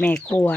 แม่ครัว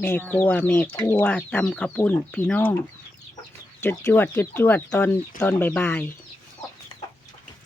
แม่ครัว แม่ครัวตำข้าวปุ้นพี่น้องจุดจวดจุดจวดตอนตอนบ่าย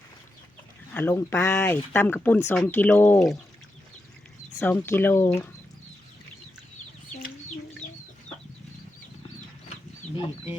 ๆอะลงไปตำข้าวปุ้นสองกิโลสองกิโลบีบเด้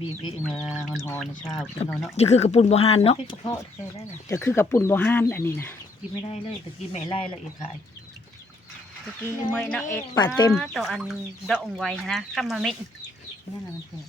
บีบเองเออหอนหอนๆเช้ากินเราเนาะจะคือกระปุ้นบ่ฮานเนาะที่กระเพาะใช่ได้น่ะจะคือกระปุ้นบ่ฮานอันนี้นะกินไม่ได้เลยแต่กินไม่ไล่แล้วอีกขาย ตะกี้เมื่อยเนาะเอ็ดปลาเต็ม ตัวอันดอกไว้นะข้ามมาเม็ดนี่น่ะมันเสีย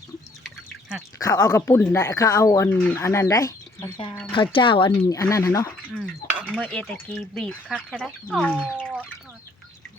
เขาเอากระปุ้นได้เขาเอาอันอันนั้นได้พระเจ้าข้าวเจ้าอันอันนั้นน่ะเนาะอืมเมื่อเอ็ดตะกี้บีบคักใช่ไหมอืม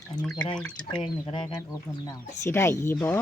อันนี้ก็ได้แป้งนี่ก็ได้กันอบน้ำเน่าสิได้อีบ่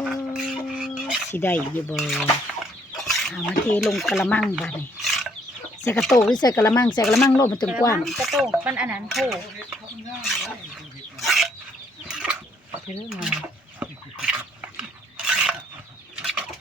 สิได้อีบ่เอามาเทลงกระมังบัดนี้ใส่กระโตกหรือใส่กระมังใส่กระมังโลกมันจนกว้าง กระโตกมันอันนั้นโผล่ ไปเรื่องมา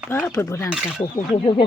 ป้าเปิดบนางกะโอ้โหโหโหโห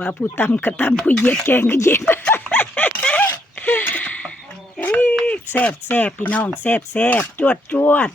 ว่าผู้ตำก็ตำผู้เยียดแกงก็เยียดแซบแซบพี่น้องแซบแซบจวดจวด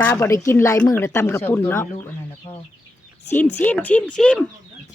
ป้าบ่ได้กินลายมือเลยตำกระปุ่นเนาะซิมซิมซิมซิม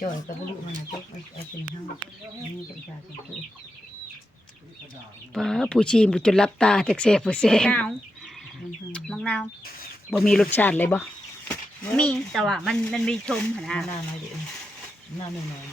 จ่อยกับลูกมันนะจ๊กเอาเป็นห้างนี่จะจ่ายเป็นคือ ป้าผู้ชีมผู้จนรับตาแตกแซ่บผู้แซ่บนาวมังนาวบ่มีรสชาติเลยบ่มีแต่ว่ามันมันมีชมหั่นหน้านะหน้าหน่อยดิหน้าหน่อยหน่อย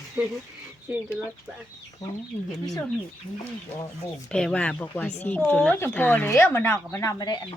ชิมจะรักษาโอ้ยเห็นมีนี่ชมมีนี่บ่โบ่งแพรว่าบอกว่าซีมโอ้จนรับจังพตาอเลยมะนาวกับมะนาวไม่ได้อัน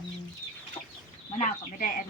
มะนาวกับไม่ได้อัน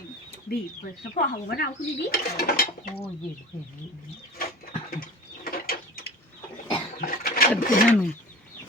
บีบเลยเฉพาะของมะนาวคือบีบโอ้ยเย็นเห็นนี่เพิ่นผู้นั่ง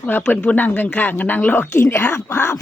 ว่าเพิ่นผู้นั่งข้างๆก็นั่งรอกินอาบอาบ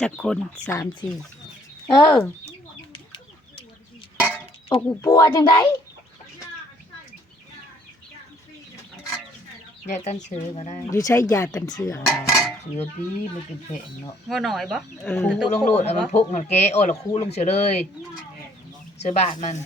จักคนสามสี่เออโอ้กูปัวจังไดแยกกันเชื้อก็ได้อยู่ใช้ยาตันเสือเชื้อดีมันเป็นแผงเนาะงอหน่อยบ่เออคู่ลงโลดเอามันพุกมันแกโอ้ยและคู่ลงเชื้อเลยเชื้อบาทมัน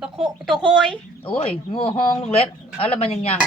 ตัวโคตัวโคยโอ้ยงัวห้องลูกเล็ด เอาแล้วมันยังยัง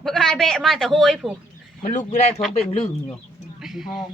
เพิ่งหายเบะมาแต่โคยผู้มันลูกไม่ได้ทนเป็นลึงอยู่ห้อง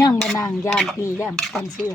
ยังบ่นางยามปียามตันเสือ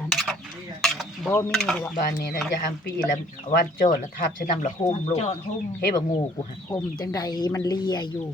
บ่มีหรอกบ้านนี้นะยามปีแล้ววันโจดแล้วทับใช้น้ำละโฮมลูกจอดหุ่มเฮ้ยบ่งูกูฮะห่มจังใดมันเลียอยู่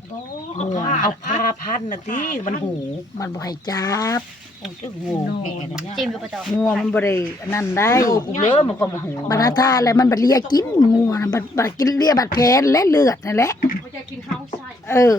เอาผ้าเอาผ้าพันน่ะติมันหูมันบ่ให้จับโอ้ยเจ้างูแห่นะเนี่ยจิ้มลูกกระจอกงัวมันบ่ได้อันนั้นได้ลูกกูเลิกมันก็มาหูบรรณาทาแล้วมันบัดเลียกินงัวน่ะบัดบัดกินเลียบัดแผลและเลือดนั่นแหละเขาจะกินข้าวใส่เออ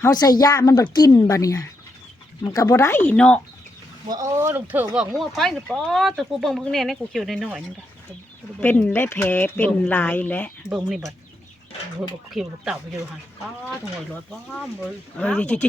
เฮาใส่ยามันบัดกินบัดเนี่ยมันก็บ่ได้เนาะ ว่าเออลูกเถอะว่างัวไฟนี่ป้อตัวกูเบิ่งเพิ่งเนี่ยนี่กูเขียวน้อยๆนี่ค่ะเป็นและแผลเป็นลายและเบิ่งนี่บัดโอ้ยบักเขียวลูกเต่าไปอยู่ค่ะป้าตัวหอยร้อยป้าเบิ่งเอ้ยจุๆๆ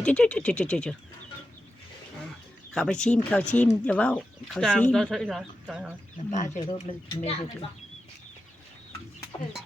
ๆๆๆเข้าไปชิมเข้าชิมอย่าเว้าเข้าจ้าชิมจ้าจ้าจ้าน้ำปลาเจอรถเลยไม่รู้จุด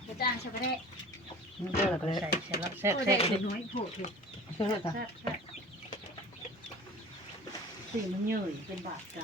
กระจ้างใช่ไหมได้นี่ก็แล้วก็เลยใส่ใส่แล้วแซ่บแซ่บน้อยโผล่ถูกช่วยเลยค่ะแซ่บแซ่บ สีมันเยื่อยเป็นบาดใจ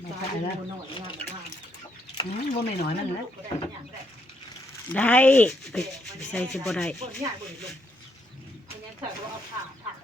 ไม่ใช่แล้วอืมว่าไม่น้อยนั่นแหละได้ไปใส่สิบ่ได้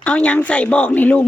เอาหยังใส่บอกนี่ลุง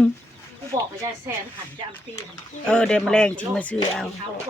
กูบอกไปได้แสนหันจะอัมตีเออเดี๋ยวแมลงชิมาซื้อเอา